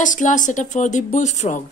Best class setup for the Bullfrog.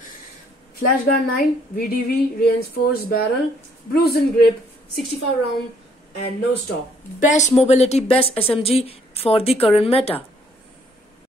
Flashguard 9, VDV, reinforced barrel, Bruiser Grip, 65 round and no stop. Best mobility, best SMG for the current meta.